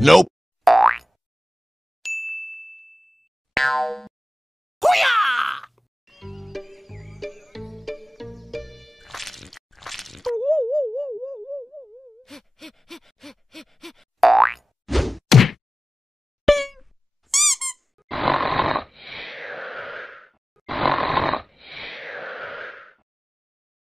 Nope.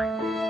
Mm-hmm.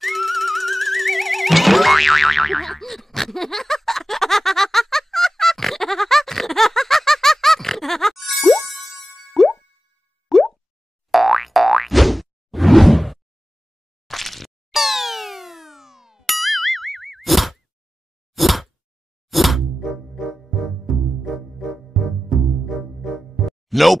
Nope.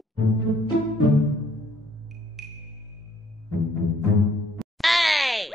Hey!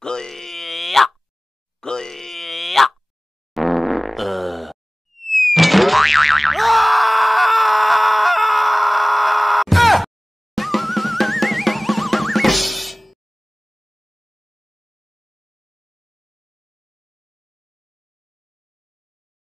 ぐいややう